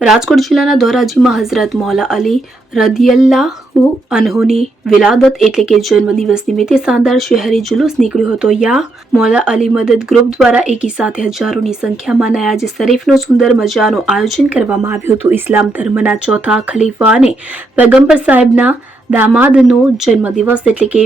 રાજકોટ જિલ્લાના ધોરાજીમાં હઝરત મૌલા અલી રદિયલ્લાહુ અનહુની વિલાદત એટલે કે જન્મદિવસ નિમિત્તે શાનદાર શહેરી જુલુસ નીકળ્યો હતો. યા મૌલા અલી મદદ ગ્રુપ દ્વારા એકી સાથે હજારોની સંખ્યામાં નયાજ શરીફનું સુંદર મજાનું આયોજન કરવામાં આવ્યું હતું. ઇસ્લામ ધર્મના ચોથા ખલીફા અને પૈગંબર સાહેબના દામાદનો જન્મદિવસ એટલે કે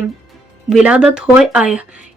વિલાદત હોય આ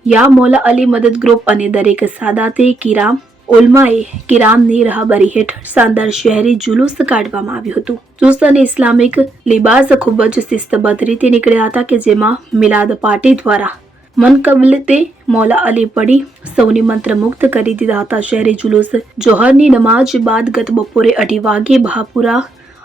યા મૌલા અલી મદદ ગ્રુપ અને દરેક સાદાતે કિરામ ઉલમાએ કિરામની રાહબરી હેઠળ શાનદાર શહેરી જુલુસ કાઢવામાં આવ્યું હતું. ચુસ્ત અને ઇસ્લામિક લિબાસ ખૂબ જ શિસ્તબદ્ધ રીતે નીકળ્યા હતા કે જેમાં મિલાદ પાર્ટી દ્વારા મનકબલતે મૌલા અલી પડી સૌની મંત્રમુગ્ધ કરી દીધા હતા. શહેરી જુલુસ જોહરની નમાજ બાદ ગત બપોરે અઢી વાગ્યે બહાપુરા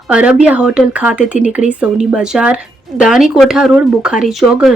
અરબિયા હોટલ ખાતેથી નીકળી સૌની બજાર દાણી કોઠા રોડ બુખારી ચોક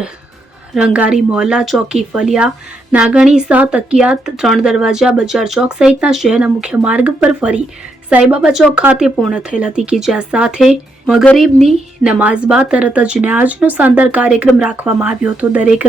રંગારી મોહલ્લા ચોકી ફલિયા નાગણી સા તકિયા ત્રણ દરવાજા, બજાર ચોક સહિતના શહેરના મુખ્ય માર્ગ પર ફરી સાઈબાબા ચોક ખાતે પૂર્ણ થયેલ હતી કે જ્યાં સાથે મગરીબની નમાઝ બાદ તરત જ ન્યાજનો શાનદાર કાર્યક્રમ રાખવામાં આવ્યો હતો. દરેક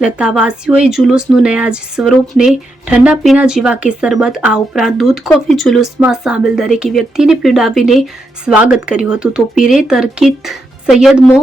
લતાવાસીઓએ જુલુસનું નયાજ સ્વરૂપને ઠંડા પીણા જેવા કે શરબત, આ ઉપરાંત દૂધ, કોફી, જુલુસમાં સામેલ દરેક વ્યક્તિને પીડાવીને સ્વાગત કર્યું હતું. તો પીરે તરકીત સૈયદ મો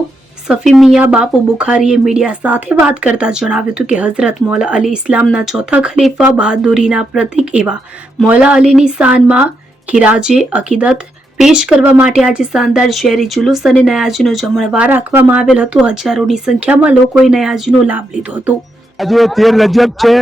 સફીમિયા બાપુ બુખારીએ મીડિયા સાથે વાત કરતા જણાવ્યું હતું કે હઝરત મૌલા અલી ઇસ્લામના ચોથા ખલીફા બહાદુરીના પ્રતીક એવા મૌલા અલીની શાનમાં ખિરાજે અકીદત પેશ કરવા માટે આજે શાનદાર શહેરી જુલુસ અને નયાજીનો જમણવાર રાખવામાં આવેલ હતો. હજારોની સંખ્યામાં લોકોએ નયાજીનો લાભ લીધો હતો. આજે તેર રજબ છે.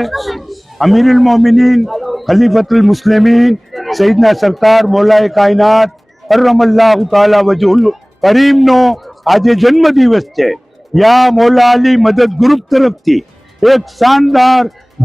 અમીરુલ મોમિનીન, ખલીફતુલ મુસ્લિમીન સઈદના સરકાર મોલાએ કાયનાત કરમલ્લાહુ તાલા વજુલ કરીમનો આજે જન્મદિવસ છે. યા મોલા અલી મદદ ગ્રુપ તરફથી એક શાનદાર,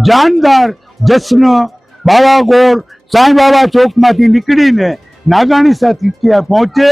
જાનદાર જશ્ન બાવાગોર સાંઈ બાબા ચોકમાંથી નીકળીને નાગાણીસા તકિયા પહોંચે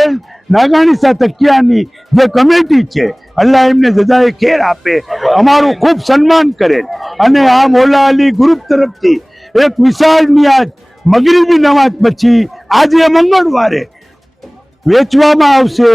નાગાણીસા તકિયાની જે કમિટી છે, અલ્લાહ એમને જજાએ ખેર આપે, અમારું ખૂબ સન્માન કરે. અને આ મોલા અલી ગ્રુપ તરફથી એક વિશાળ નિયાજ મગરીબી નમાજ પછી આજે મંગળવારે વેચવામાં આવશે.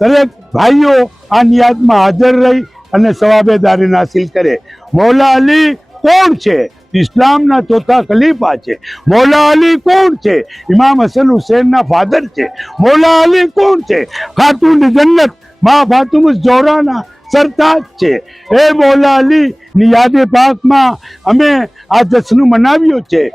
દરેક ભાઈઓ આ નિયાદમાં હાજર રહી અને સવાબેદારી હાસિલ કરે. મૌલા અલી કોણ છે? ઇસ્લામના ચોથા ખલીફા છે. મૌલા અલી કોણ છે? ઇમામ હસન હુસેનના ફાધર છે. મૌલા અલી કોણ છે? ખાતુન જન્નત, મા ફાતુમ જોરાના સરતાજ છે. એ મૌલા અલી ની યાદે પાકમાં અમે આ જશ્ન મનાવ્યો છે.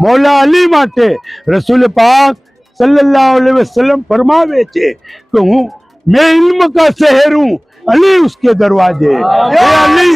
મૌલા અલી માટે રસૂલ પાક સલ્લાહ વસલમ ફરમાવે છે કે હું मैं इल्म का शहर हूँ अली उसके दरवाजे ए अली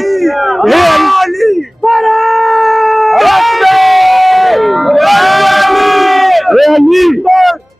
ए अली ए अली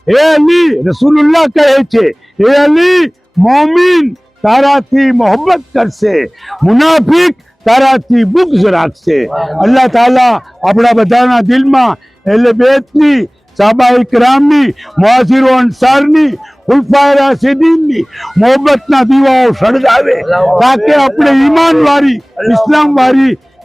એ અલી રસૂલુલ્લાહ કહે છે એ અલી મોમિન તારાથી મોહબ્બત કરશે મુનાફિક તારાથી બુગ્ઝ રાખશે અલ્લાહ તાલા આપણા બધાના દિલમાં એટલે બેતની સાબા ઇકરામની મુહાજીરો અંસારની ખુલફાએ રાશિદીનની મોહબ્બતના દીવાઓ સળગાવે તાકે આપણે ઈમાન વાળી ઇસ્લામ વાળી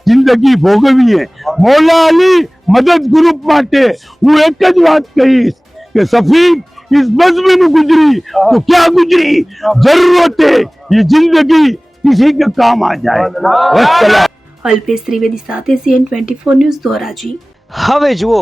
જિંદગી ભોગવીએ મૌલા અલી મદદ ગ્રુપ માટે હું એક જ વાત કહીશ कि सफीक इस बज़्म में गुजरी तो क्या गुजरी जरूरत है ये जिंदगी किसी के काम आ जाए वस्सलाम અલ્પેશ ત્રિવેદી સાથે CN twenty four news Dhoraji હવે જુઓ